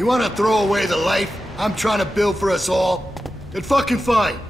You wanna throw away the life I'm trying to build for us all? Then fucking fine.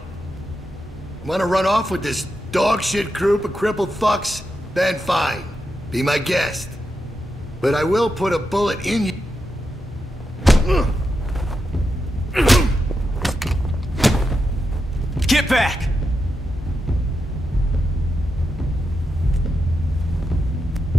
Wanna run off with this dog shit group of crippled fucks? Then fine. Be my guest. But I will put a bullet in you. Get back!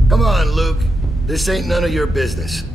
Come on, Luke. This ain't none of your business.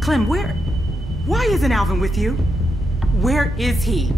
Clem, where? Why isn't Alvin with you? Where is he?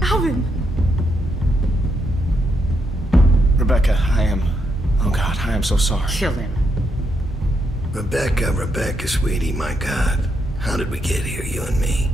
Alvin! Rebecca, I am... Oh God, I am so sorry. Kill him. Rebecca, Rebecca, sweetie, my God. How did we get here, you and me?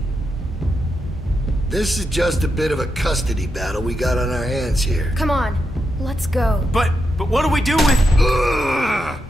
This is just a bit of a custody battle we got on our hands here. Come on, let's go. But, but what do we do with... Ugh!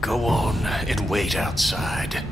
Go on and wait outside.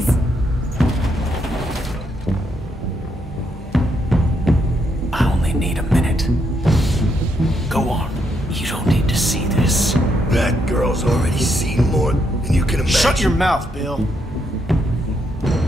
Please. I only need a minute. Go on. You don't need to see this. That girl's already seen more than you can imagine. Shut your mouth, Bill.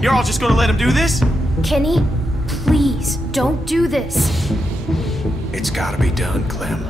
You're all just gonna let him do this? Kenny, please, don't do this. It's gotta be done, Clem.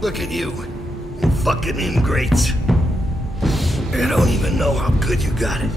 Look at you. You fucking ingrates. I don't even know how good you got it.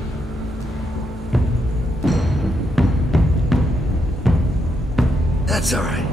That's alright.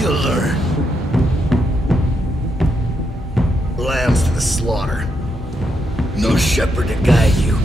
You'll learn. Lambs to the slaughter. No shepherd to guide you.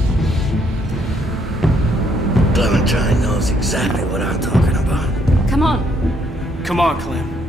Clementine knows exactly what I'm talking about. Come on. Come on, Clem.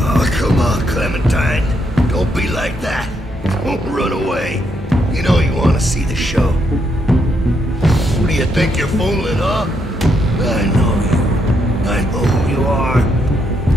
Oh, come on, Clementine. Don't be like that. Don't run away. You know you want to see the show. What do you think you're fooling, huh? I know you. I know who you are.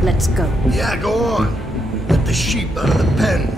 Let's go. Yeah, go on. Let the sheep out of the pen.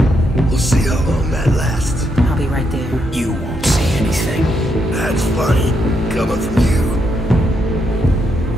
We'll see how long that lasts. I'll be right there. You won't see anything. That's funny, coming from you.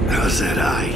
How's that eye?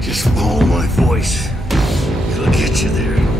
Just follow my voice. It'll get you there.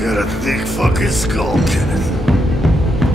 Got a thick fucking skull, Kenneth.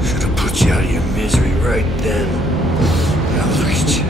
Should have put you out of your misery right then. Now look at you.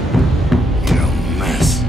You're a mess.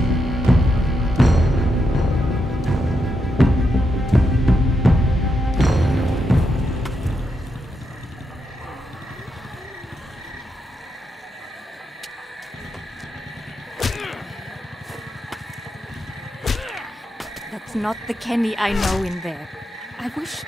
That's not the Kenny I know in there. I wish.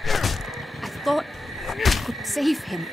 I thought I could save him.